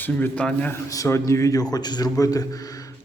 Всім вітання. Сьогодні відео хочу зробити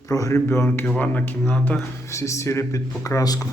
про гребенки. Ванна кімната. Всі стіни під покраску,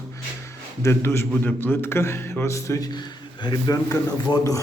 де душ буде плитка. І от стоїть гребенка на воду.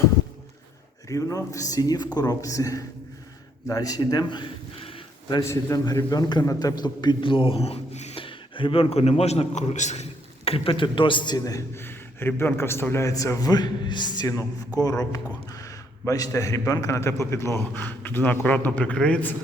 Рівно в стіні в коробці. Далі йдемо. Далі йдемо гребенка на теплу підлогу. Гребенку не можна кріпити до стіни. Гребенка вставляється в стіну, в коробку. Бачите, гребенка на теплу підлогу. Тут вона акуратно прикриється.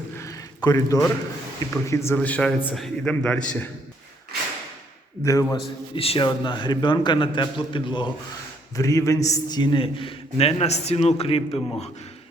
Коридор і прохід залишається. Ідемо далі. Дивимось. І ще одна гребенка на теплу підлогу. В рівень стіни. Не на стіну кріпимо.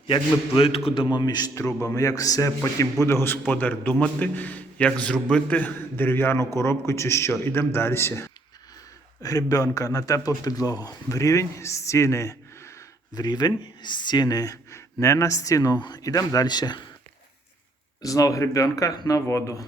Як ми плитку дамо між трубами, як все, потім буде господар думати, як зробити дерев'яну коробку чи що. Ідемо далі. Гребенка на теплу підлогу. В рівень стіни. В рівень стіни. Не на стіну. Ідемо далі. Знов гребенка на воду.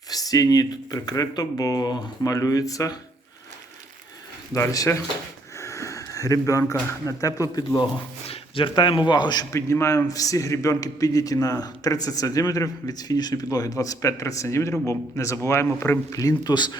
В стіні тут прикрито, бо малюється. Далі. Гребенка на теплу підлогу. Звертаємо увагу, що піднімаємо всі гребенки підняті на 30 см від фінішної підлоги 25-30 см, бо не забуваємо про плінтус.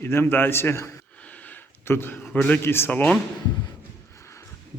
Ідемо далі. Тут великий салон,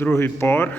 другий поверх.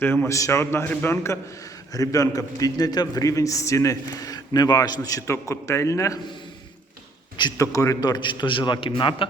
Дивимося ще одна гребенка. Гребенка піднята в рівень стіни. Неважно, чи то котельня, чи то коридор, чи то жила кімната.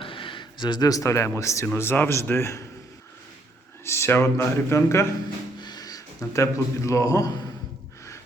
Завжди вставляємо стіну. Завжди. Ще одна гребенка на теплу підлогу.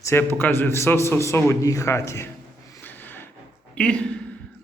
Це я показую все, все, все в одній хаті. І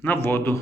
на воду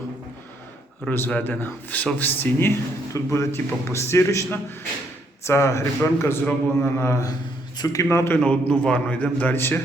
розведена. Все в стіні. Тут буде типу постірочна. Ця гребенка зроблена на цю кімнату і на одну ванну. Йдемо далі.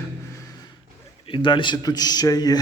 І далі тут ще є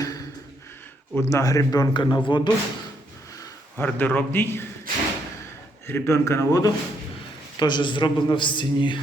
одна гребенка на воду. Гардеробній. Гребенка на воду. Теж зроблена в стіні.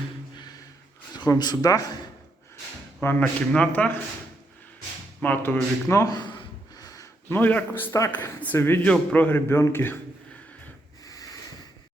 Ходимо сюди. Ванна кімната. Матове вікно. Ну, якось так. Це відео про гребенки.